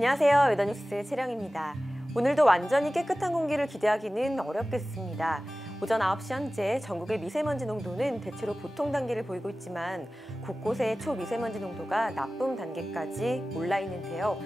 안녕하세요. 여다뉴스 채령입니다. 오늘도 완전히 깨끗한 공기를 기대하기는 어렵겠습니다. 오전 9시 현재 전국의 미세먼지 농도는 대체로 보통 단계를 보이고 있지만 곳곳에 초미세먼지 농도가 나쁨 단계까지 올라 있는데요.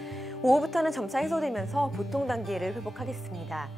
오후부터는 점차 해소되면서 보통 단계를 회복하겠습니다.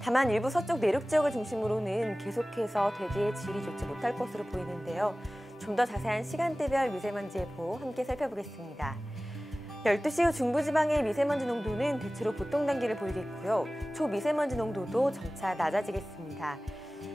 다만 일부 서쪽 내륙 지역을 중심으로는 계속해서 대기의 질이 좋지 못할 것으로 보이는데요. 좀 더 자세한 시간대별 미세먼지 예보 함께 살펴보겠습니다. 12시 후 중부지방의 미세먼지 농도는 대체로 보통 단계를 보이겠고요. 초미세먼지 농도도 점차 낮아지겠습니다.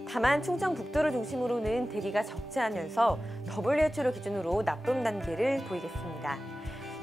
다만 충청 북도를 중심으로는 대기가 적재하면서 WHO를 기준으로 나쁨 단계를 보이겠습니다.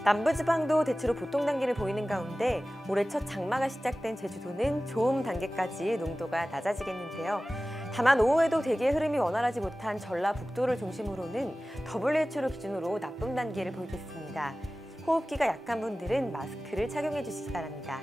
남부지방도 대체로 보통 단계를 보이는 가운데 올해 첫 장마가 시작된 제주도는 좋음 단계까지 농도가 낮아지겠는데요. 다만 오후에도 대기의 흐름이 원활하지 못한 전라북도를 중심으로는 WHO를 기준으로 나쁨 단계를 보이겠습니다. 호흡기가 약한 분들은 마스크를 착용해 주시기 바랍니다.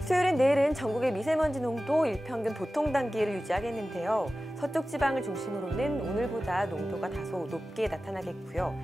수요일은 내일은 전국의 미세먼지 농도 일평균 보통 단계를 유지하겠는데요. 서쪽 지방을 중심으로는 오늘보다 농도가 다소 높게 나타나겠고요.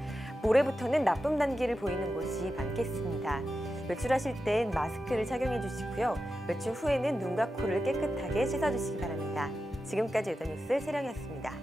모레부터는 나쁨 단계를 보이는 곳이 많겠습니다. 외출하실 땐 마스크를 착용해 주시고요. 외출 후에는 눈과 코를 깨끗하게 씻어주시기 바랍니다. 지금까지 여다뉴스 세령이었습니다.